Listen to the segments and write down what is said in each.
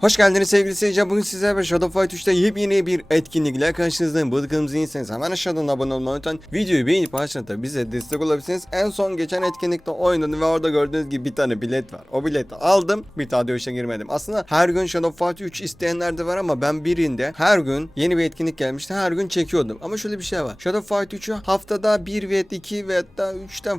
Hoş geldiniz sevgili seyirciler. Bugün sizlerle Shadow Fight 3'te yepyeni bir etkinlikle karşınızdayım. Bu kanalımıza iyisiniz. Hemen aşağıdan abone olmayı unutmayın. Videoyu beğenip aşağıda bize destek olabilirsiniz. En son geçen etkinlikte oynadım ve orada gördüğünüz gibi bir tane bilet var. O bileti aldım. Bir daha dövüşe girmedim. Aslında her gün Shadow Fight 3 isteyenler de var ama ben birinde her gün yeni bir etkinlik gelmişti. Her gün çekiyordum. Ama şöyle bir şey var. Shadow Fight 3'ü haftada 1 ve 2 ve hatta 3'ten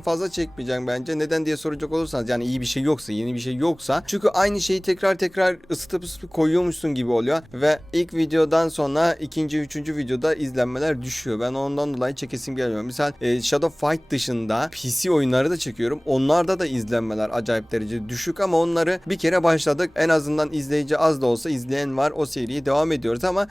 fazla çekmeyeceğim bence. Neden diye soracak olursanız yani iyi bir şey yoksa, yeni bir şey yoksa. Çünkü aynı şeyi tekrar tekrar ısıtıp ısıtıp koyuyormuşsun gibi oluyor ve ilk videodan sonra ikinci, üçüncü videoda izlenmeler düşüyor. Ben ondan dolayı çekesim gelmiyor. Misal e, Shadow Fight dışında PC oyunları da çekiyorum. Onlarda da izlenmeler acayip derece düşük ama onları bir kere başladık. En azından izleyici az da olsa izleyen var. O seriyi devam ediyoruz ama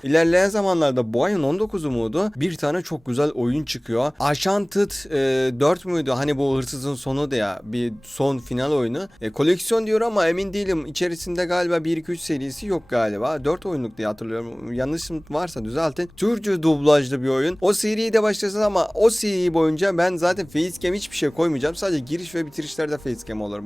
ilerleyen zamanlarda bu ayın 19'u muydu? Bir tane çok güzel oyun çıkıyor. Uncharted e, 4 müydü? Hani bu hırsızın sonu da ya bir son final oyunu. E, koleksiyon diyor ama emin değilim. İçerisinde galiba 1-2-3 serisi yok galiba. 4 oyunluk diye hatırlıyorum. Yanlışım varsa düzeltin. Türkçe dublajlı bir oyun. O seriyi de başlasın ama o seri boyunca ben zaten facecam hiçbir şey koymayacağım. Sadece giriş ve bitirişlerde facecam olur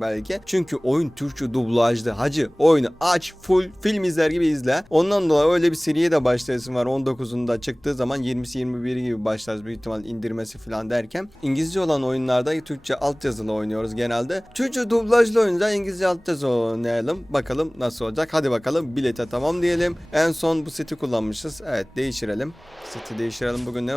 belki. Çünkü oyun Türkçe dublajlı. Hacı oyunu aç full film izler gibi izle. Ondan dolayı öyle bir seriye de başlayasın var. 19'unda çıktığı zaman 20'si 21'i gibi başlarız büyük ihtimal indirmesi falan derken. İngilizce olan oyunlarda Türkçe altyazılı oynuyoruz genelde. Türkçe dublajlı oyunca İngilizce altyazılı oynayalım. Bakalım nasıl olacak. Hadi bakalım bilete tamam diyelim. En son bu seti kullanmışız. Evet değiştirelim. Seti değiştirelim bugün ne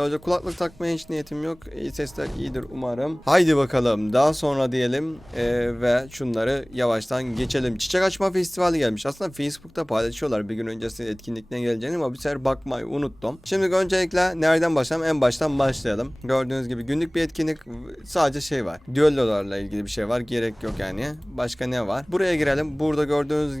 olacak? Kulaklık takmaya hiç niyetim yok. İyi sesler iyidir umarım. Haydi bakalım. Daha sonra diyelim Ee, ve şunları yavaştan geçelim. Çiçek açma festivali gelmiş. Aslında Facebook'ta paylaşıyorlar bir gün öncesi etkinlikten geleceğini ama bir sefer bakmayı unuttum. Şimdi öncelikle nereden başlayalım? En baştan başlayalım. Gördüğünüz gibi günlük bir etkinlik sadece şey var. Düellolarla ilgili bir şey var. Gerek yok yani. Başka ne var? Buraya girelim. Burada gördüğünüz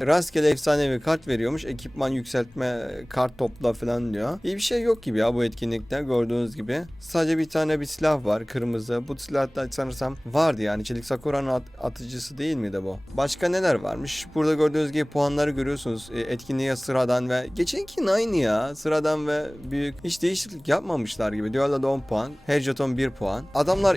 rastgele efsanevi kart veriyormuş. Ekipman yükseltme kart topla falan diyor. İyi bir şey yok gibi ya bu etkinlikte gördüğünüz gibi. Sadece bir tane bir silah var kırmızı. Bu silah da sanırsam vardı yani. Çelik Sakura'nın at- atıcısı değil miydi bu? Başka neler varmış? Burada gördüğünüz gibi puanları görüyorsunuz. E, etkinliğe sıradan ve geçenkinin aynı ya. Sıradan ve büyük. Hiç değişiklik yapmamışlar gibi. Duello'da 10 puan. Her jeton 1 puan. Adamlar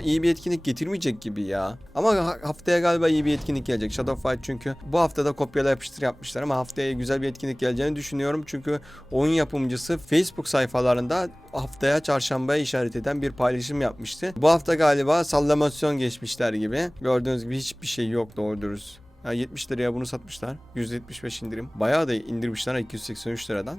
iyi bir etkinlik getirmeyecek gibi ya. Ama ha- haftaya galiba iyi bir etkinlik gelecek. Shadow Fight çünkü bu haftada kopyala yapıştır yapmışlar ama haftaya güzel bir etkinlik geleceğini düşünüyorum. Çünkü oyun yapımcısı Facebook sayfalarında haftaya çarşambaya işaret eden bir paylaşım yapmıştı. Bu hafta galiba sallamasyon geçmişler gibi. Gördüğünüz gibi hiçbir şey yok doğru dürüst. Ha, 70 liraya bunu satmışlar. 175 indirim. Bayağı da indirmişler 283 liradan.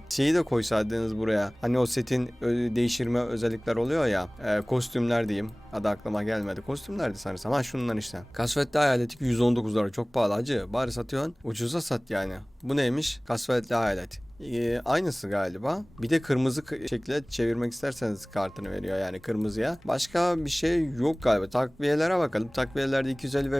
Şeyi de koysaydınız buraya. Hani o setin değiştirme özellikler oluyor ya. e, kostümler diyeyim. Adı aklıma gelmedi. Kostümlerdi sanırsam. Ha şundan işte. Kasvetli hayaleti 119 lira. Çok pahalı acı. Bari satıyorsun. Ucuza sat yani. Bu neymiş? Kasvetli hayalet. Ee, aynısı galiba. Bir de kırmızı şekilde çevirmek isterseniz kartını veriyor yani kırmızıya. Başka bir şey yok galiba. Takviyelere bakalım. Takviyelerde 250 ve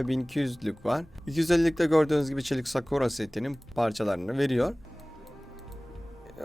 1200'lük var. 250'likte gördüğünüz gibi Çelik Sakura setinin parçalarını veriyor.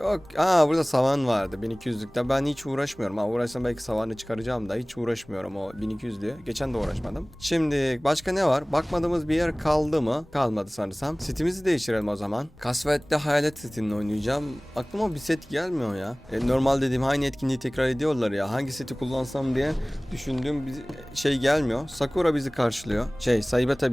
Yok. Aa burada savan vardı 1200'lükte. Ben hiç uğraşmıyorum. Ha uğraşsam belki savanı çıkaracağım da hiç uğraşmıyorum o 1200'lüğü. Geçen de uğraşmadım. Şimdi başka ne var? Bakmadığımız bir yer kaldı mı? Kalmadı sanırsam. Setimizi değiştirelim o zaman. Kasvet'te hayalet setini oynayacağım. Aklıma bir set gelmiyor ya. E, normal dediğim aynı etkinliği tekrar ediyorlar ya. Hangi seti kullansam diye düşündüğüm bir şey gelmiyor. Sakura bizi karşılıyor. Şey Saibata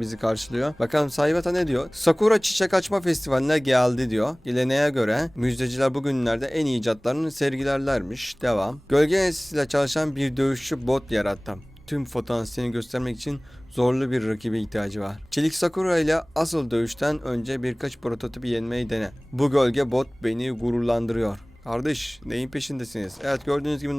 bizi karşılıyor. Bakalım Saibata ne diyor? Sakura çiçek açma festivaline geldi diyor. Geleneğe göre müjdeciler bugünlerde en iyi icatlarını sergilerlermiş. Devam. Gölge enstitüsüyle çalışan bir dövüşçü bot yarattım. Tüm potansiyelini göstermek için zorlu bir rakibe ihtiyacı var. Çelik Sakura ile asıl dövüşten önce birkaç prototipi yenmeyi dene. Bu gölge bot beni gururlandırıyor. Kardeş neyin peşindesiniz? Evet gördüğünüz gibi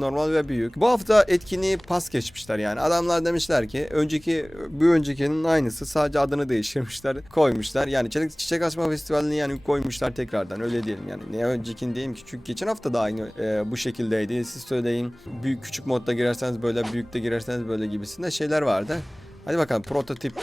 normal ve büyük. Bu hafta etkinliği pas geçmişler yani. Adamlar demişler ki önceki bir öncekinin aynısı sadece adını değiştirmişler koymuşlar. Yani çelik çiçek açma festivalini yani koymuşlar tekrardan öyle diyelim yani. Ne öncekini diyeyim ki çünkü geçen hafta da aynı e, bu şekildeydi. Siz söyleyin büyük küçük modda girerseniz böyle büyükte girerseniz böyle gibisinde şeyler vardı. Hadi bakalım prototip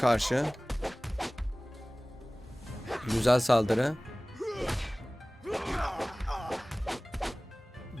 karşı. Güzel saldırı.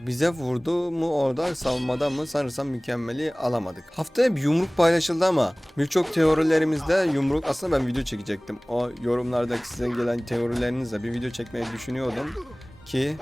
Bize vurdu mu orada savunmada mı sanırsam mükemmeli alamadık. Haftaya bir yumruk paylaşıldı ama birçok teorilerimizde yumruk aslında ben video çekecektim. O yorumlardaki size gelen teorilerinizle bir video çekmeyi düşünüyordum ki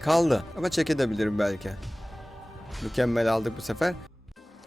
kaldı ama çekebilirim belki. Mükemmel aldık bu sefer.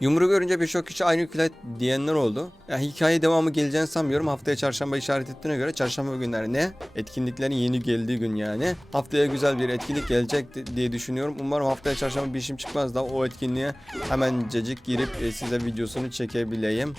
Yumruğu görünce birçok kişi aynı hikaye diyenler oldu. Ya hikaye devamı geleceğini sanmıyorum. Haftaya çarşamba işaret ettiğine göre çarşamba günleri ne? Etkinliklerin yeni geldiği gün yani. Haftaya güzel bir etkinlik gelecek di- diye düşünüyorum. Umarım haftaya çarşamba bir işim çıkmaz da o etkinliğe hemencecik girip e, size videosunu çekebileyim.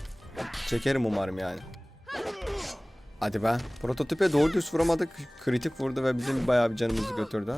Çekerim umarım yani. Hadi be. Prototipe doğru düz vuramadık. Kritik vurdu ve bizim bayağı bir canımızı götürdü.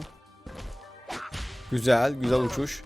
Güzel, güzel uçuş.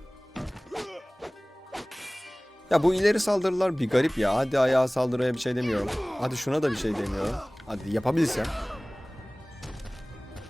Ya bu ileri saldırılar bir garip ya. Hadi ayağa saldırıya bir şey demiyorum. Hadi şuna da bir şey demiyorum. Hadi yapabilsem.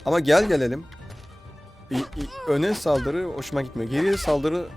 Ama gel gelelim. İ- i- öne saldırı hoşuma gitmiyor. Geriye saldırı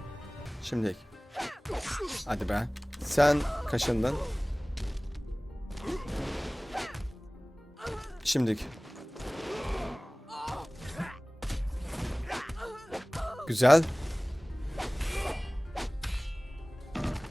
şimdi. Hadi be. Sen kaşındın. Şimdik. Güzel.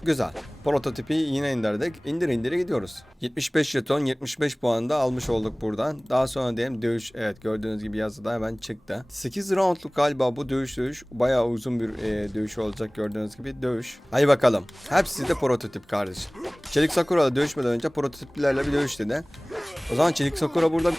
Güzel. Prototipi yine indirdik. İndir indire gidiyoruz. 75 jeton 75 puan da almış olduk buradan. Daha sonra diyelim dövüş. Evet gördüğünüz gibi yazıda hemen çıktı. 8 roundluk galiba bu dövüş dövüş. Bayağı uzun bir e, dövüş olacak gördüğünüz gibi dövüş. Hadi bakalım. Hepsi de prototip kardeşim. Çelik Sakura dövüşmeden önce prototiplerle bir dövüş dedi. O zaman Çelik Sakura burada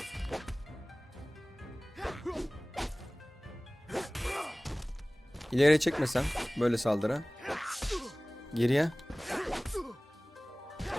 İleriye çekmesem böyle saldırı. Geriye.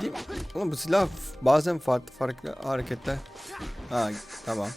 Değil? Oğlum bu silah bazen farklı farklı hareketler. Ha tamam.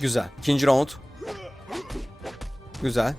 Güzel. İkinci round. Güzel.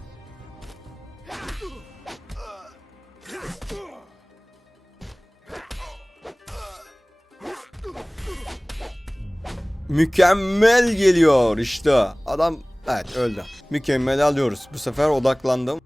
Mükemmel geliyor işte. Adam evet öldü. Mükemmel alıyoruz. Bu sefer odaklandım.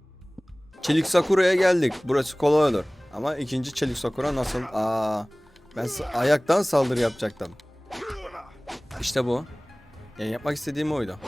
Çelik Sakura'ya geldik. Burası kolay olur. Ama ikinci Çelik Sakura nasıl? Aa, ben ayaktan saldırı yapacaktım. İşte bu. Yani yapmak istediğim oydu.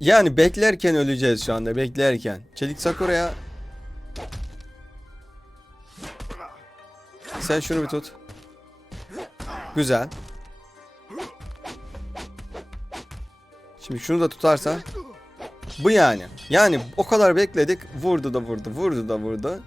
Yani beklerken öleceğiz şu anda beklerken. Çelik Sakura'ya Sen şunu bir tut. Güzel. Şimdi şunu da tutarsa bu yani. Yani o kadar bekledik. Vurdu da vurdu. Vurdu da vurdu.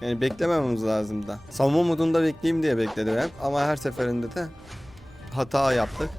Yani beklemememiz lazım da. Savunma modunda bekleyeyim diye bekledim hep. Ama her seferinde de hata yaptık.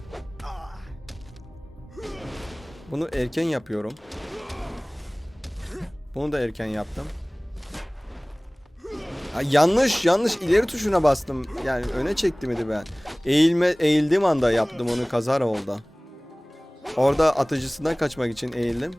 Bunu erken yapıyorum. Bunu da erken yaptım. Ha, yanlış yanlış ileri tuşuna bastım. Yani öne çektim idi ben. Eğilme eğildiğim anda yaptım onu kazara oldu. Orada atıcısından kaçmak için eğildim.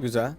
Güzel.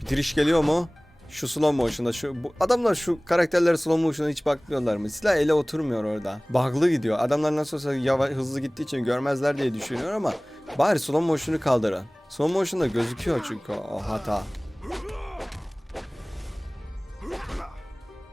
Bitiriş geliyor mu? Şu slow motion'da şu bu adamlar şu karakterlere slow motion'a hiç bakmıyorlar mı? Silah ele oturmuyor orada. Bug'lı gidiyor. Adamlar nasıl olsa yavaş hızlı gittiği için görmezler diye düşünüyor ama bari slow motion'u kaldırın. Slow motion'da gözüküyor çünkü o hata.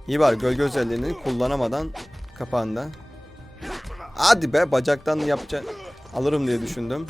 İyi bari gölge özelliğini kullanamadan kapandı. Hadi be bacaktan yapacak alırım diye düşündüm.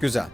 Güzel.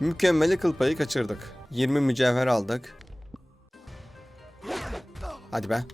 Mükemmeli kıl payı kaçırdık. 20 mücevher aldık. Hadi be.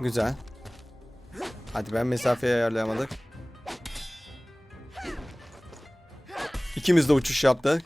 Güzel. Hadi ben mesafeyi ayarlayamadık. İkimiz de uçuş yaptık.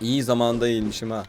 İyi zamanda eğilmişim ha.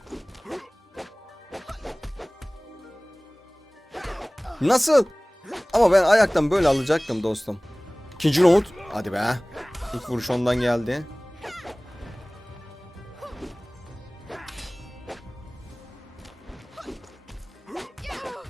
Nasıl? Ama ben ayaktan böyle alacaktım dostum. İkinci round. Hadi be. İlk vuruş ondan geldi.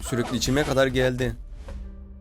Sürekli içime kadar geldi.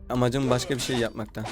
Amacım başka bir şey yapmakta.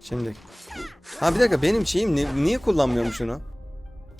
Şimdi. Ha bir dakika benim şeyim ni- niye kullanmıyorum şunu?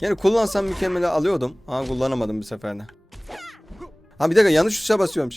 Yani kullansam mükemmel alıyordum. Ha kullanamadım bir seferde. Ha bir dakika yanlış tuşa basıyorum.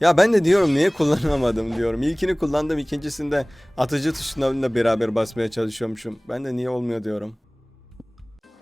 Ya ben de diyorum niye kullanamadım diyorum. İlkini kullandım ikincisinde atıcı tuşlarıyla beraber basmaya çalışıyormuşum. Ben de niye olmuyor diyorum.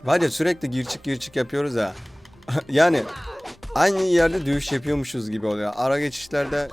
Var ya sürekli girçik girçik yapıyoruz ya. yani aynı yerde dövüş yapıyormuşuz gibi oluyor. Ara geçişlerde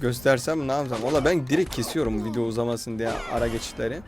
göstersem ne yapsam? Valla ben direkt kesiyorum video uzamasın diye ara geçişleri.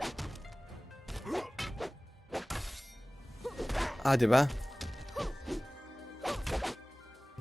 Hadi be.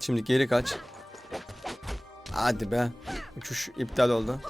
Şimdi geri kaç. Hadi be. Uçuş iptal oldu.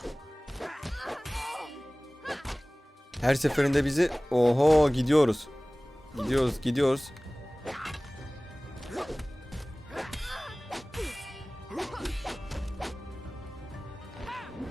Her seferinde bizi oho gidiyoruz. Gidiyoruz, gidiyoruz.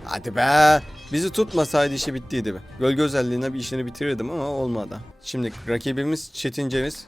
Hadi be. Bizi tutmasaydı işi bittiydi be. Gölge özelliğine bir işini bitirirdim ama olmadı. Şimdi rakibimiz Çetin Ceviz.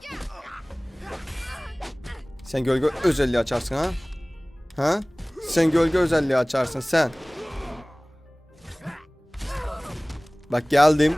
Sen gölge özelliği açarsın ha? Ha? Sen gölge özelliği açarsın sen. Bak geldim.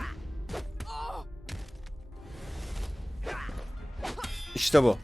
İşte bu.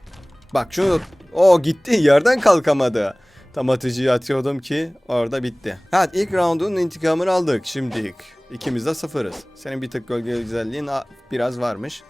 Bak şunu o gitti yerden kalkamadı. Tam atıcıyı atıyordum ki orada bitti. Evet ilk roundun intikamını aldık şimdi. İkimiz de sıfırız. Senin bir tık gölge güzelliğin biraz varmış.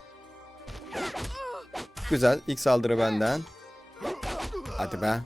Güzel ilk saldırı benden. Hadi be.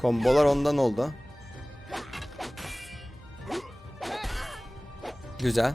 Kombolar ondan oldu. Güzel.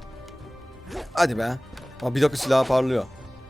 Hadi be. Aa, bir dakika silah parlıyor.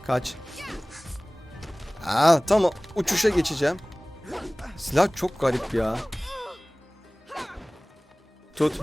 Kaç. Aa tamam uçuşa geçeceğim. Silah çok garip ya. Tut.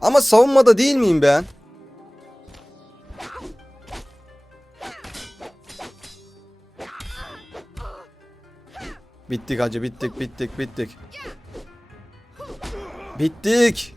Ama savunmada değil miyim ben? Bittik hacı bittik bittik bittik. Bittik.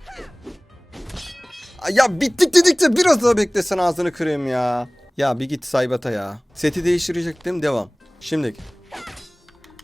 Ya bittik dedik de biraz daha beklesen ağzını kırayım ya. Ya bir git saybata ya. Seti değiştirecektim devam. Şimdi.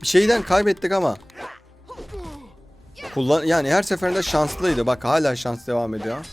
Bir şeyden kaybettik ama. Kullan yani her seferinde şanslıydı. Bak hala şans devam ediyor.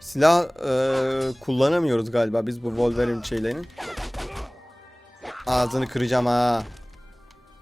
Silah eee, kullanamıyoruz galiba biz bu Wolverine şeylerin. Ağzını kıracağım ha.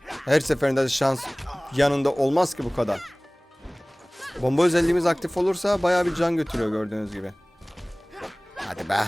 Her seferinde de şans yanında olmaz ki bu kadar. Bomba özelliğimiz aktif olursa bayağı bir can götürüyor gördüğünüz gibi. Hadi be.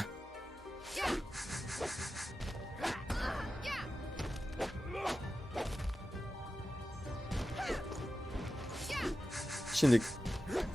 Şimdi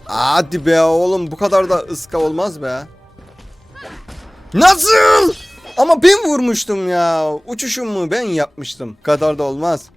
Hadi be oğlum bu kadar da ıska olmaz be. Nasıl? Ama ben vurmuştum ya. Uçuşumu ben yapmıştım. Kadar da olmaz.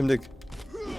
Şimdi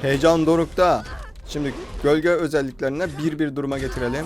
heyecan dorukta. Şimdi gölge özelliklerine bir bir duruma getirelim.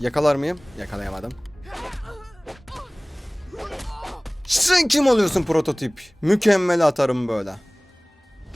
Yakalar mıyım? Yakalayamadım. Sen kim oluyorsun prototip? Mükemmel atarım böyle.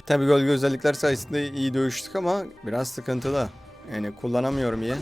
Tabi gölge özellikler sayesinde iyi dövüştük ama biraz sıkıntılı. Yani kullanamıyorum iyi.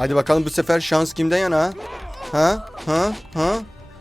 Hadi bakalım bu sefer şans kimden yana? Ha? Ha? Ha?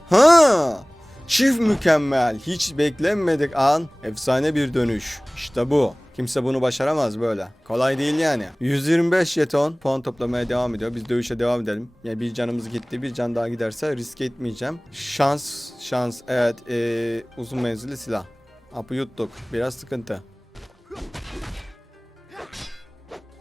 Ha? Çift mükemmel. Hiç beklenmedik an. Efsane bir dönüş. İşte bu. Kimse bunu başaramaz böyle. Kolay değil yani. 125 jeton puan toplamaya devam ediyor. Biz dövüşe devam edelim. Yani bir canımız gitti. Bir can daha giderse riske etmeyeceğim. Şans, şans. Evet. ee, uzun menzilli silah. Apı yuttuk. Biraz sıkıntı.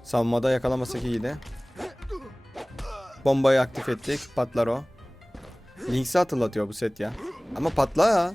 Savunmada yakalamasak iyiydi. Bombayı aktif ettik. Patlar o. Links'i hatırlatıyor bu set ya. Ama patla ya.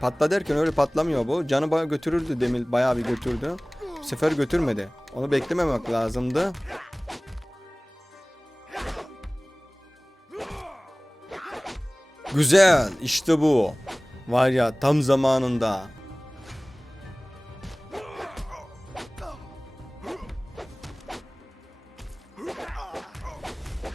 Patla derken öyle patlamıyor bu. Canı bayağı götürürdü demin bayağı bir götürdü. Bu sefer götürmedi. Onu beklememek lazımdı. Güzel işte bu. Var ya tam zamanında.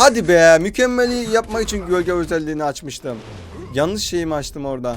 Hadi be mükemmeli yapmak için gölge özelliğini açmıştım. Yanlış şeyi mi açtım orada?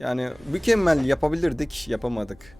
Yani mükemmel yapabilirdik yapamadık.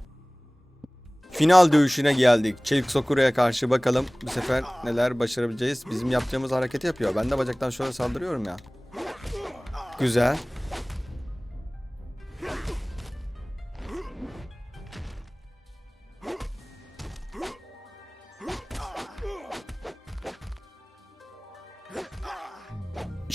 Final dövüşüne geldik. Çelik Sokura'ya karşı bakalım bu sefer neler başarabileceğiz. Bizim yaptığımız hareketi yapıyor. Ben de bacaktan şöyle saldırıyorum ya. Güzel.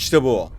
İşte bu.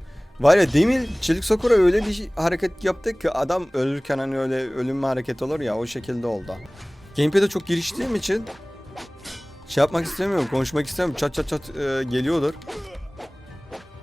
Var ya demin Çelik Sakura öyle bir hareket yaptı ki adam ölürken hani öyle ölüm hareket olur ya o şekilde oldu. Gamepad'e çok giriştiğim için şey yapmak istemiyorum, konuşmak istemiyorum. Çat çat çat e, geliyordur.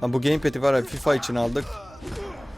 Ha, bu gamepad'i var ya FIFA için aldık.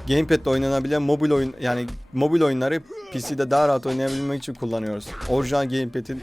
Gamepad'le oynanabilen mobil oyun yani mobil oyunları PC'de daha rahat oynayabilmek için kullanıyoruz. Orijinal gamepad'in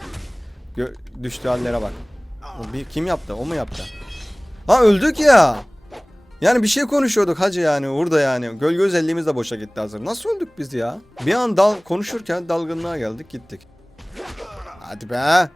düştüğü hallere bak. O bir kim yaptı? O mu yaptı? Ha öldük ya. Yani bir şey konuşuyorduk hacı yani burada yani. Gölge özelliğimiz de boşa gitti hazır. Nasıl öldük biz ya? Bir an dal konuşurken dalgınlığa geldik gittik. Hadi be.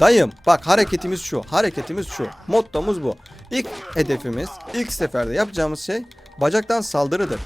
Dayım bak hareketimiz şu. Hareketimiz şu. Mottomuz bu. İlk hedefimiz ilk seferde yapacağımız şey bacaktan saldırıdır.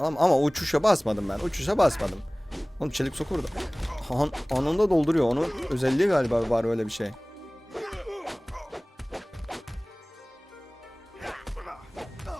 Ama, ama uçuşa basmadım ben. Uçuşa basmadım. Oğlum çelik sokur da. Han, anında dolduruyor. Onun özelliği galiba var öyle bir şey.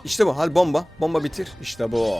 İşte bu. Hal bomba. Bomba bitir. İşte bu.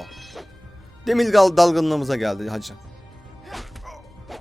Demir dalgınlığımıza geldi hacı.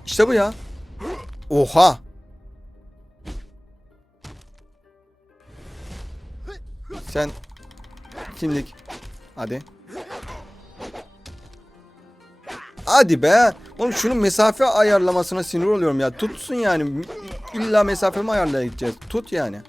İşte bu ya. Oha. Sen kimlik? Hadi. Hadi be. Oğlum şunun mesafe ayarlamasına sinir oluyorum ya. Tutsun yani. İlla mesafemi ayarlayacağız. Tut yani.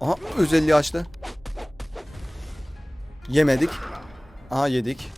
Aha özelliği açtı. Yemedik. Aha yedik.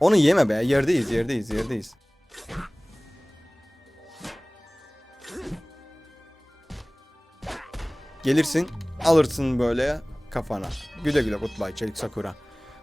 Onu yeme be. Yerdeyiz, yerdeyiz, yerdeyiz. Gelirsin, alırsın böyle kafana. Güle güle goodbye Çelik Sakura.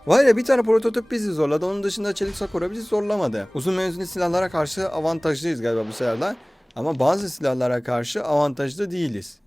Var ya bir tane prototip bizi zorladı. Onun dışında Çelik Sakura bizi zorlamadı. Uzun menzilli silahlara karşı avantajlıyız galiba bu silahlar. Ama bazı silahlara karşı avantajlı değiliz.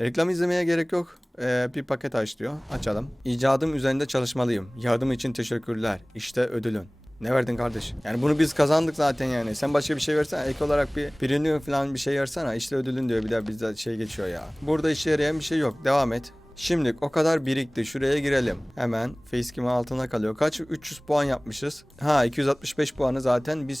Reklam izlemeye gerek yok. Ee, bir paket aç. Açalım. İcadım üzerinde çalışmalıyım. Yardım için teşekkürler. İşte ödülün. Ne verdin kardeş? Yani bunu biz kazandık zaten yani. Sen başka bir şey versene. Ek olarak bir birini falan bir şey versene. İşte ödülün diyor. Bir daha bizde şey geçiyor ya. Burada işe yarayan bir şey yok. Devam et. Şimdi o kadar birikti. Şuraya girelim. Hemen facecam'ın altına kalıyor. Kaç? 300 puan yapmışız. Ha 265 puanı zaten biz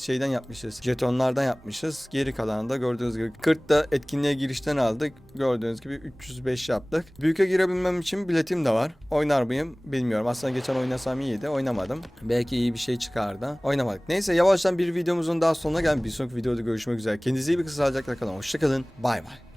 şeyden yapmışız. Jetonlardan yapmışız. Geri kalanı da gördüğünüz gibi 40 da etkinliğe girişten aldık. Gördüğünüz gibi 305 yaptık. Büyüke girebilmem için biletim de var. Oynar mıyım bilmiyorum. Aslında geçen oynasam iyiydi. Oynamadım. Belki iyi bir şey çıkardı. Oynamadık. Neyse yavaştan bir videomuzun daha sonuna geldik. Bir sonraki videoda görüşmek üzere. Kendinize iyi bakın. Sağlıcakla kalın. Hoşçakalın. Bay bay.